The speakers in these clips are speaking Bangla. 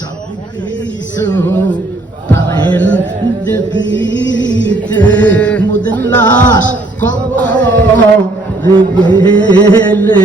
সব কিছু পারেন দিতে মুদের লাশ গেলে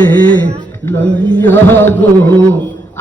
লইয় গো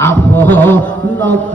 আপনতলে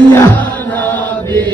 ইয়া নবী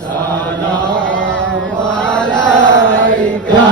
সালাম আলাইকা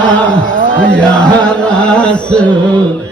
ইয়া রাসূল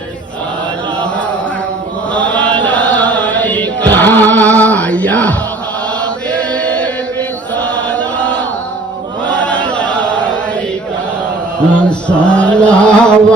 صلوات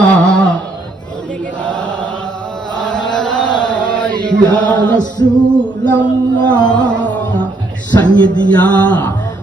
يا رسول الله سيدنا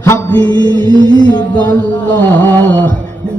حبيب الله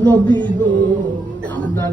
নবী গো আমরা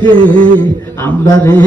কে আমরা রে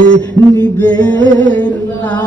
নিবেন না।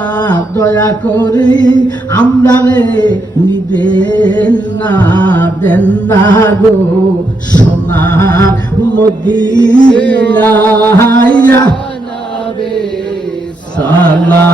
দয়া করে আমরা রে নিবেন না। দেন না গো সোনা মদিনা সালা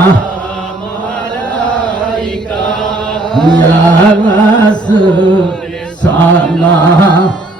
ইয়া রাসূল, সালাম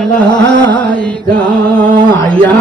আলাইকা ইয়া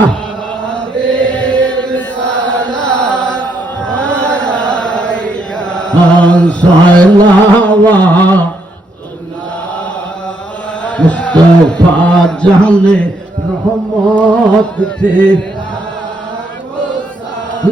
صلوات মুস্তফা জানে রহমত তে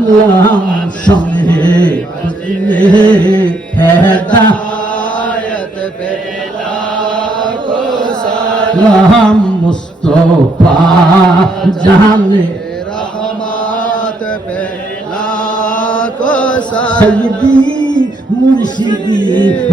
লাম সঙ্গে বদলে হেদা কালাম মুস্তফা জাহানে রহমত পে লাখো মুর্শিদি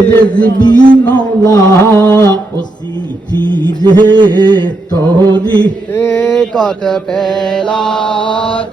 রেজবি মৌলা ওসি ফিরে তোরি কত পেলা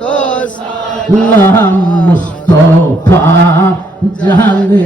কোসালাম মুস্তফা জানে।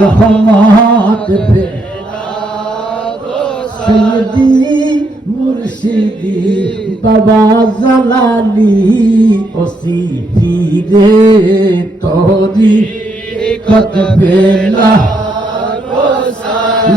রহমত পেলা কোসালাম মুর্শিদি বাবা জালালি, ওসি ফিরে তোরি। কত বেলা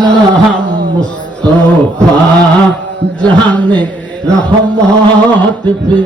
নাম মুস্তফা জানে রহমত পে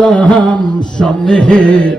লাম সমে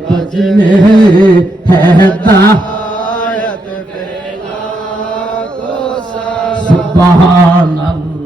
বজনে হেদা subhanallah